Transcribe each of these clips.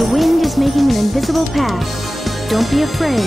The wind is making an invisible path. Don't be afraid.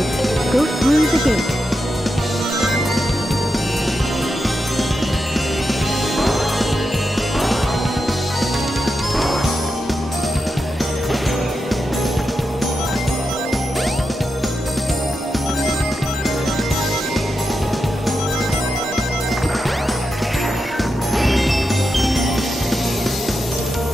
Go through the gate.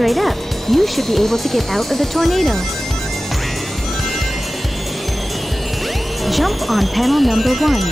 Straight up. You should be able to get out of the tornado. Jump on panel number one.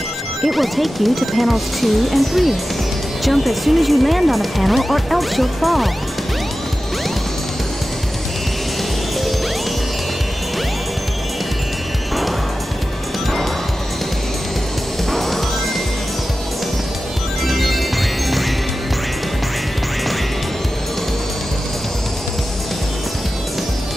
It will take you to panels two and three. Jump as soon as you land on a panel or else you'll fall.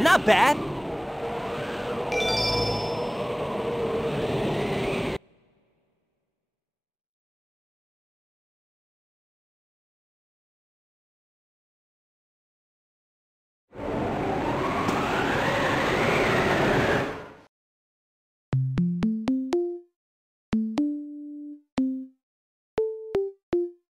not bad.